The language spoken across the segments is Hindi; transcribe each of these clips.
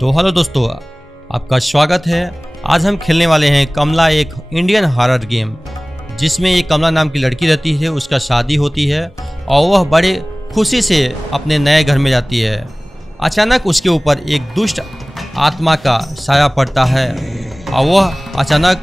तो हेलो दोस्तों, आपका स्वागत है। आज हम खेलने वाले हैं कमला एक इंडियन हॉरर गेम, जिसमें एक कमला नाम की लड़की रहती है, उसका शादी होती है और वह बड़े खुशी से अपने नए घर में जाती है। अचानक उसके ऊपर एक दुष्ट आत्मा का साया पड़ता है और वह अचानक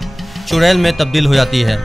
चुड़ैल में तब्दील हो जाती है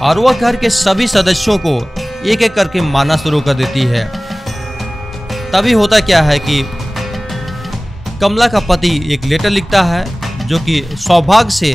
और वह घर के सभी सदस्यों को एक एक करके मारना शुरू कर देती है। तभी होता क्या है कि कमला का पति एक लेटर लिखता है जो कि सौभाग्य से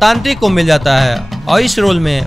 तांत्रिक को मिल जाता है। और इस रोल में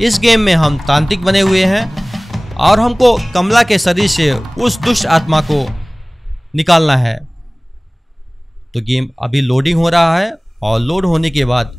इस गेम में हम तांत्रिक बने हुए हैं और हमको कमला के शरीर से उस दुष्ट आत्मा को निकालना है। तो गेम अभी लोडिंग हो रहा है और लोड होने के बाद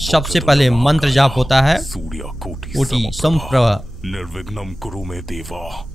सबसे पहले मंत्र जाप होता है सूर्यकोटि कोटि संप्रभ। निर्विघ्नं कुरु मे देवा।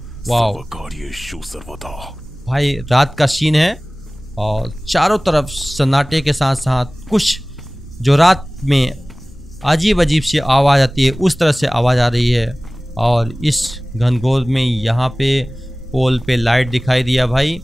भाई रात का सीन है और चारों तरफ़ सन्नाटे के साथ साथ कुछ जो रात में अजीब अजीब सी आवाज़ आती है, उस तरह से आवाज़ आ रही है। और इस घनघोर में यहाँ पे पोल पे लाइट दिखाई दिया भाई।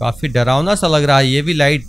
काफ़ी डरावना सा लग रहा है, ये भी लाइट।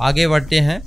आगे बढ़ते हैं।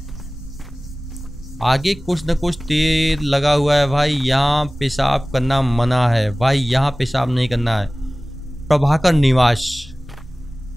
आगे कुछ न कुछ तेल लगा हुआ है भाई, यहाँ पेशाब करना मना है। भाई, यहाँ पेशाब नहीं करना है। प्रभाकर निवास।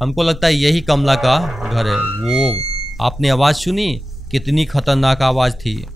हमको लगता है यही कमला का घर है। वो आपने आवाज़ सुनी? कितनी खतरनाक आवाज़ थी।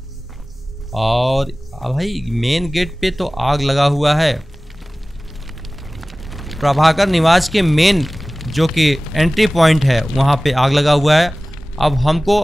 और भाई मेन गेट पे तो आग लगा हुआ है। प्रभाकर निवास के मेन जो कि एंट्री पॉइंट है, वहाँ पे आग लगा हुआ है। अब हमको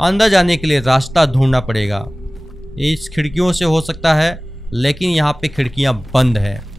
अंदर जाने के लिए रास्ता ढूंढना पड़ेगा। इस खिड़कियों से हो सकता है, लेकिन यहाँ पे खिड़कियाँ बंद है।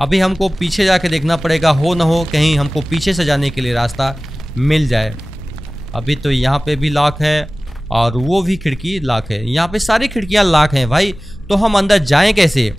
अभी हमको पीछे जाके देखना पड़ेगा, हो ना हो, कहीं हमको पीछे से जाने के लिए रास्ता मिल जाए। अभी तो यहाँ पे भी लॉक है और वो भी खिड़की लॉक है। यहाँ पे सारी खिड़कियाँ लॉक हैं भाई तो हम अंदर जाएँ कैसे?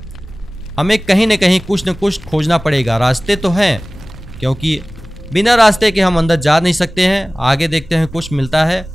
हमें कहीं ना कहीं कुछ न कुछ खोजना पड़ेगा। रास्ते तो हैं, क्योंकि बिना रास्ते के हम अंदर जा नहीं सकते हैं। आगे देखते हैं कुछ मिलता है।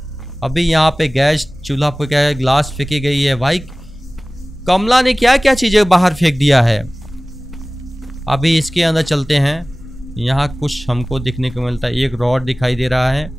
अभी यहाँ पे गैस चूल्हा क्या है, ग्लास फेंकी गई है। भाई, कमला ने क्या क्या चीज़ें बाहर फेंक दिया है? अभी इसके अंदर चलते हैं। यहाँ कुछ हमको देखने को मिलता है। एक रॉड दिखाई दे रहा है।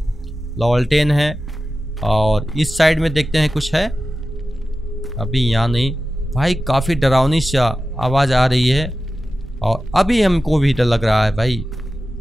लॉल्टेन है। और इस साइड में देखते हैं कुछ है। अभी यहाँ नहीं। भाई, काफ़ी डरावनी सा आवाज़ आ रही है। और अभी हमको भी डर लग रहा है भाई।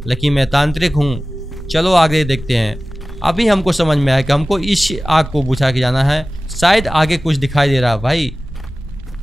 लेकिन मैं तांत्रिक हूँ। चलो आगे देखते हैं। अभी हमको समझ में आया कि हमको इस आग को बुझा के जाना है। शायद आगे कुछ दिखाई दे रहा है भाई।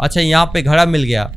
अच्छा यहाँ पे घड़ा मिल गया।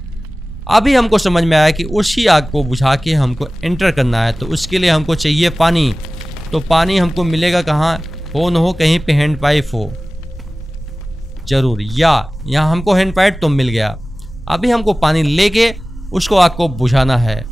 अभी हमको समझ में आया कि उसी आग को बुझा के हमको एंटर करना है तो उसके लिए हमको चाहिए पानी। तो पानी हमको मिलेगा कहाँ? हो न हो, कहीं पे हैंड पाइप हो। ज़रूर, या, यहाँ हमको हैंड पाइप तो मिल गया। अभी हमको पानी लेके उसको आग को बुझाना है।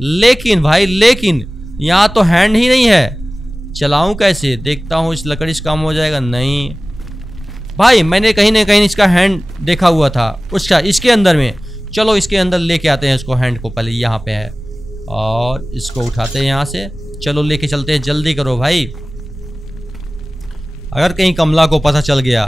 लेकिन भाई, लेकिन, यहाँ तो हैंड ही नहीं है। चलाऊं कैसे? देखता हूँ इस लकड़ी से काम हो जाएगा। नहीं। भाई, मैंने कहीं ना कहीं इसका हैंड देखा हुआ था, उसका, इसके अंदर में। चलो इसके अंदर लेके आते हैं इसको हैंड को, पहले यहाँ पे है। और इसको उठाते हैं यहाँ से। चलो लेके चलते हैं, जल्दी करो भाई। अगर कहीं कमला को पता चल गया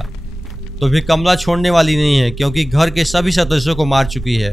तो फिर कमला छोड़ने वाली नहीं है, क्योंकि घर के सभी सदस्यों को मार चुकी है।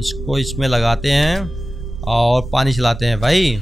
इसको इसमें लगाते हैं और पानी चलाते हैं भाई।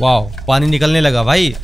वाह पानी निकलने लगा भाई।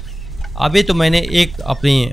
अभी तो मैंने एक अपनी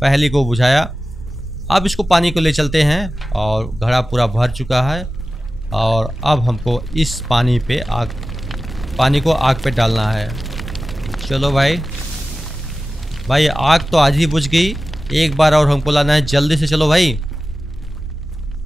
पहली को बुझाया। अब इसको पानी को ले चलते हैं और घड़ा पूरा भर चुका है और अब हमको इस पानी पे आग, पानी को आग पे डालना है। चलो भाई। भाई, आग तो आज ही बुझ गई। एक बार और हमको लाना है, जल्दी से चलो भाई।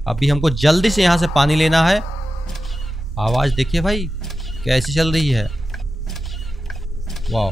अभी हमको जल्दी से यहाँ से पानी लेना है। आवाज़ देखिए भाई, कैसी चल रही है। वाह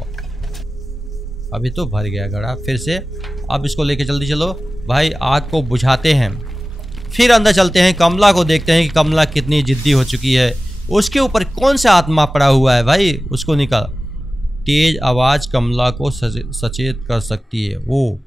अभी तो भर गया घड़ा, फिर से। अब इसको लेके जल्दी चलो। भाई आग को बुझाते हैं। फिर अंदर चलते हैं, कमला को देखते हैं कि कमला कितनी जिद्दी हो चुकी है। उसके ऊपर कौन सा आत्मा पड़ा हुआ है भाई? उसको निकाल। तेज आवाज़ कमला को सचेत कर सकती है। वो,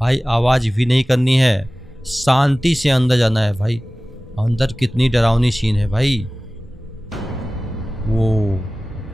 भाई आवाज़ भी नहीं करनी है। शांति से अंदर जाना है भाई। अंदर कितनी डरावनी सीन है भाई। वो,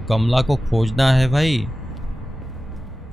कमला को खोजना है भाई।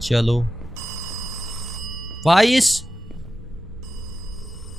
चलो। भाई इस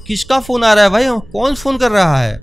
किसका फ़ोन आ रहा है भाई? कौन फ़ोन कर रहा है?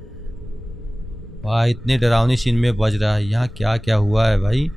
भाई, इतने डरावनी सीन में बज रहा है। यहाँ क्या क्या हुआ है भाई?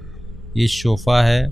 ये सोफ़ा है।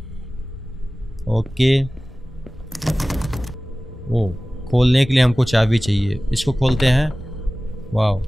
ओके ओ, खोलने के लिए हमको चाबी चाहिए। इसको खोलते हैं। वाह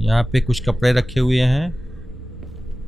यहाँ पे कुछ कपड़े रखे हुए हैं।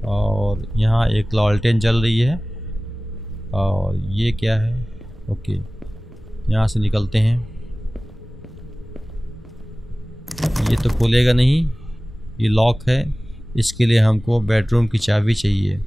और यहाँ एक लॉल्टेन जल रही है। और ये क्या है? ओके यहाँ से निकलते हैं। ये तो खोलेगा नहीं। ये लॉक है। इसके लिए हमको बेडरूम की चाबी चाहिए।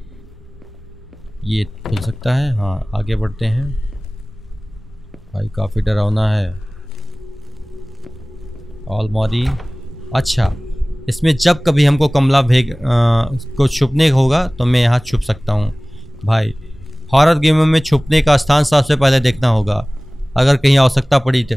ये खुल सकता है? हाँ आगे बढ़ते हैं। भाई, काफ़ी डरावना है। अलमारी। अच्छा इसमें जब कभी हमको कमला भेग को छुपने होगा तो मैं यहाँ छुप सकता हूँ। भाई हॉरर गेमों में छुपने का स्थान सबसे पहले देखना होगा। अगर कहीं आवश्यकता पड़ी तो।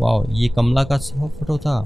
वाह ये कमला का फ़ोटो था।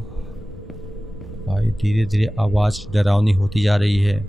भाई धीरे धीरे आवाज़ डरावनी होती जा रही है।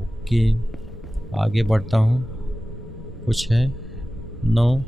ओके, आगे बढ़ता हूँ। कुछ है? नो।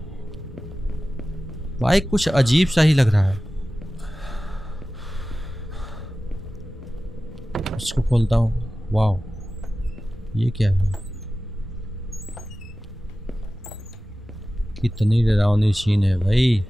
भाई, कुछ अजीब सा ही लग रहा है। इसको खोलता हूँ। वाह ये क्या है? कितनी डरावनी सीन है भाई।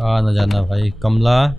आ न जाना भाई, कमला।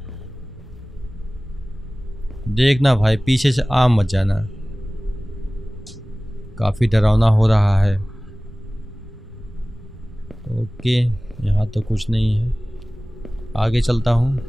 देखना भाई, पीछे से आ मत जाना। काफ़ी डरावना हो रहा है। ओके, यहाँ तो कुछ नहीं है। आगे चलता हूँ।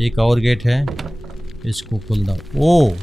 एक और गेट है। इसको खोल दो ओ,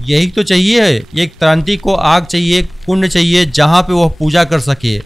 यही तो चाहिए एक क्रांति को आग चाहिए, कुंड चाहिए, जहाँ पे वह पूजा कर सके।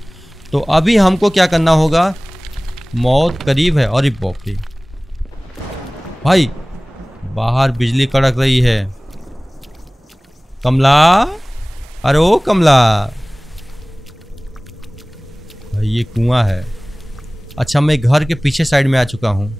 तो अभी हमको क्या करना होगा? मौत करीब है और बॉपरी भाई, बाहर बिजली कड़क रही है। कमला? अरे ओ कमला। भाई, ये कुआँ है। अच्छा मैं घर के पीछे साइड में आ चुका हूँ।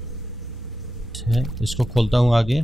इसको खोलता हूँ आगे।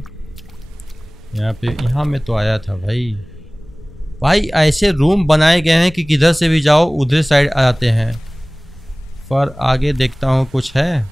यहाँ पे, यहाँ में तो आया था भाई। भाई, ऐसे रूम बनाए गए हैं कि किधर से भी जाओ, उधर साइड आ जाते हैं। पर आगे देखता हूँ कुछ है।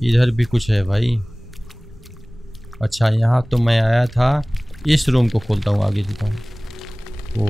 इधर भी कुछ है भाई। अच्छा यहाँ तो मैं आया था। इस रूम को खोलता हूँ, आगे जीता हूँ। ओ।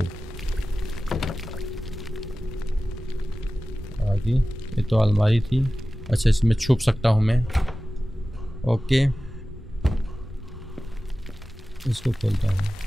आगे, ये तो अलमारी थी। अच्छा इसमें छुप सकता हूँ मैं। ओके। इसको खोलता हूँ।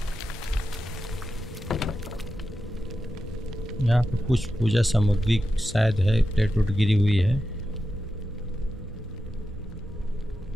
यहाँ पे कुछ पूजा सामग्री शायद है, प्लेट उट गिरी हुई है।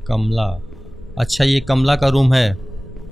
कमला। अच्छा ये कमला का रूम है।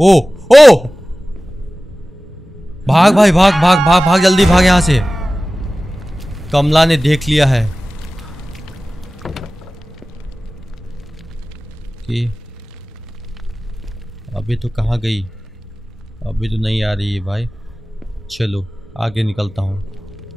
ओ ओ! भाग भाई, भाग भाग भाग भाग, जल्दी भाग यहाँ से। कमला ने देख लिया है कि अभी तो कहाँ गई? अभी तो नहीं आ रही है भाई। चलो, आगे निकलता हूँ।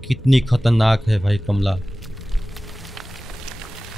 कितनी खतरनाक है भाई कमला।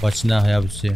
बचना है अब से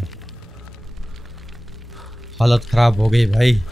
हालत ख़राब हो गई भाई।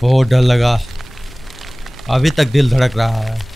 बहुत डर लगा। अभी तक दिल धड़क रहा है।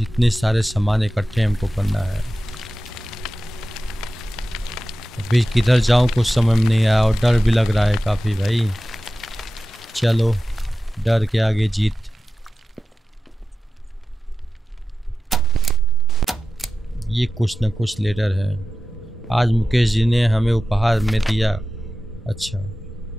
इतने सारे सामान इकट्ठे हमको करना है। अभी किधर जाऊँ, कुछ समझ में नहीं आया और डर भी लग रहा है काफ़ी भाई। चलो, डर के आगे जीत। ये कुछ ना कुछ लेटर है। आज मुकेश जी ने हमें उपहार में दिया। अच्छा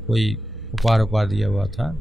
कोई उपहार उपहार दिया हुआ था?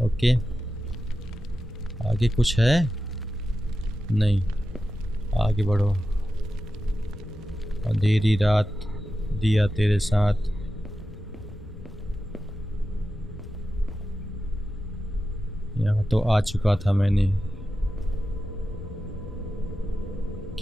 ओके। आगे कुछ है? नहीं। आगे बढ़ो। अंधेरी रात दिया तेरे साथ। यहाँ तो आ चुका था मैंने।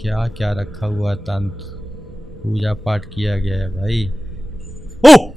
क्या क्या रखा हुआ तंत्र पूजा पाठ किया गया है भाई। ओ!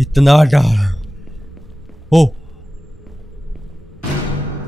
इतना डर। ओ!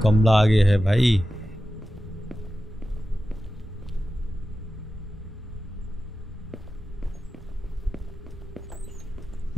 कमला आगे है भाई।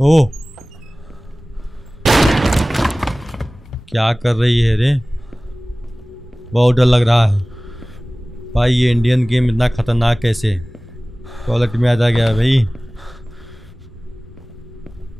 ओ। क्या कर रही है रे? बहुत डर लग रहा है। भाई, ये इंडियन गेम इतना खतरनाक कैसे? टॉयलेट में आ जा गया भाई।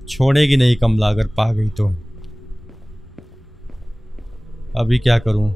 छोड़ेगी नहीं कमला अगर पा गई तो। अभी क्या करूँ?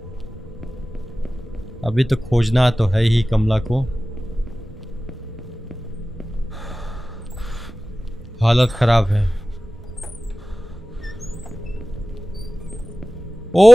अभी तो खोजना तो है ही कमला को। हालत खराब है। ओ!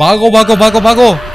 भागो भागो भागो भागो।